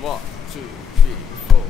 One, two, three, four.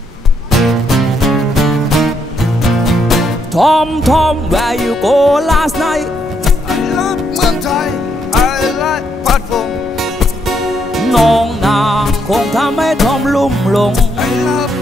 Tom Tom where you go last night I love เมืองไทย I like พัดพงน้องนางคงทำให้ทอมลุ่มหลง I love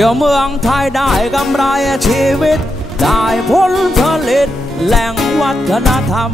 ที่ยวเมืองไทยได้กำไรชีวิต ได้ผลผลิตแหล่งวัฒนธรรม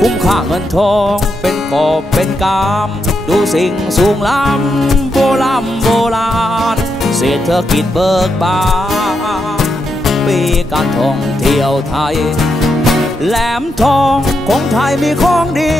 คุ้มค่าเงินทองเป็นกอบเป็นกาม ดูสิ่งสูงล้ำโบราณโบราณเศรษฐกิจเบิกบานปีการท่องเที่ยวไทย แหลมทองของไทยมีของดี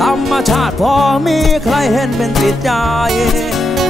ธรรมชาติพอมีใครเห็นเป็นติดใจ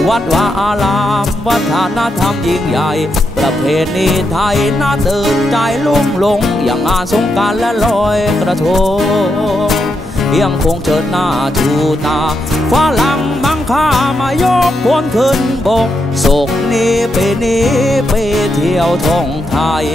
วัดวาอาราม วัฒนธรรมยิ่งใหญ่ ประเพณีไทยน่าตื่นใจลุ่มหลง อย่างงานสงการและลอยกระทงยังคงเชิดหน้าชูตาฝรั่งมังค่ามายกพลขึ้นบกศกนี้ปีนี้ไปเที่ยวท่องไทย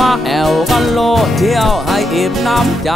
มาแอวกันโลดเที่ยวให้อิ่มน้ำใจ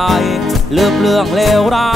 ลืมเรื่องเลวร้า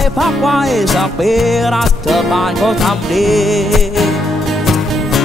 ย พักไว้สักปีรัฐบาลเขาทำดี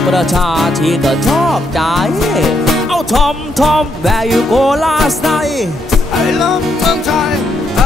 ประชาชีก็ชอบใจ เอาทอมทอม where you go last night I love เมืองไทย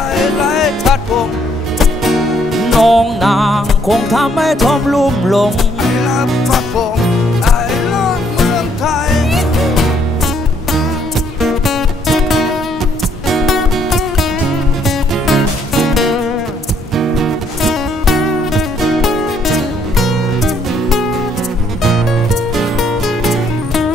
I like พัดพงน้องนางคงทำให้ทอมลุ่มหลง I love พัดพง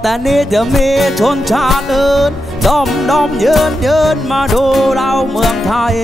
แต่นี้จะมีชนชาติอื่นด้อมด้อมยืนยืนมาดูเราเมืองไทย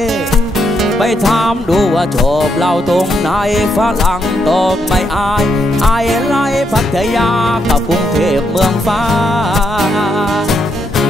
ไปถามดูว่าชอบเราตรงไหนฝรั่งตอบไม่อายอายไล่พัทยากับกรุงเทพเมืองฟ้า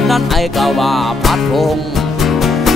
นั่นไอ้ก็ว่าพัดพง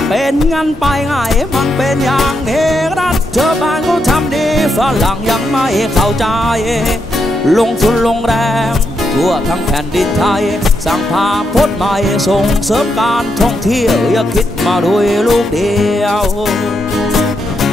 เป็นงันไปไงมันเป็นอย่างนี้รัฐบาลเขาทำดีฝรั่งยังไม่เข้าใจ ลงทุนลงแรง ทั่วทั้งแผ่นดินไทย สร้างภาพพจน์ใหม่ส่งเสริมการท่องเที่ยว อย่าคิดมาด้วยลูกเดียว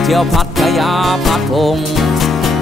เที่ยวพัทยาพัดพง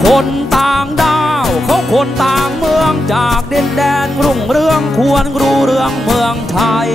คนต่างดาวเขาคนต่างเมืองจากดินแดนรุ่งเรืองควรรู้เรื่องเมืองไทย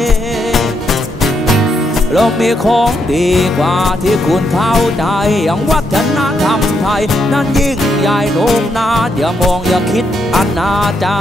เรามีของดีกว่าที่คุณเข้าใจอย่างวัฒนธรรมไทย นั้นยิ่งใหญ่โหนนาอย่ามองอย่าคิดอนาจา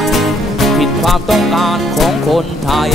รผิดความต้องการของคนไทย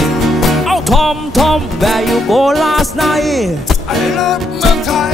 เอาทอมทอม where you go last night I love เมืองไทย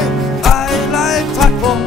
I like พัดพง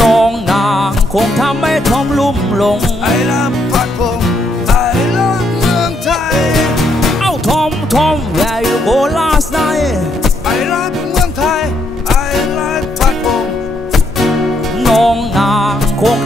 น้องนางคงทำให้ทอมลุ่มหลง I love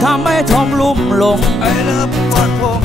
ทำให้ทอมลุ่มลง I love พัดพง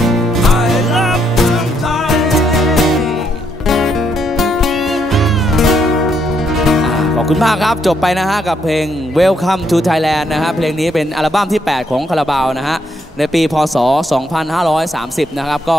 I love เมืองไทยขอบคุณมากครับ จบไปนะฮะ กับเพลง Welcome to Thailand นะฮะ เพลงนี้เป็นอัลบั้มที่ 8 ของคาราบาวนะฮะ ในปีพศ 2530 นะครับ ก็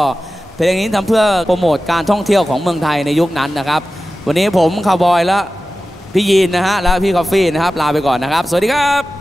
เพลงนี้ทำเพื่อโปรโมทการท่องเที่ยวของเมืองไทยในยุคนั้นนะครับ วันนี้ผมคาวบอยและพี่ยีนนะฮะ และพี่คอฟฟี่นะครับ ลาไปก่อนนะครับ สวัสดีครับ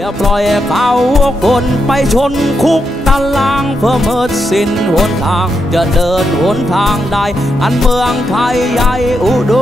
อย่าปล่อยให้เขาคนไปชนคุกตารางเพื่อเมิดสิ้นหนทาง จะเดินหนทางใดอันเมืองไทยใหญ่อุด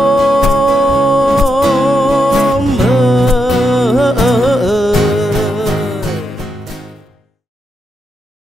ม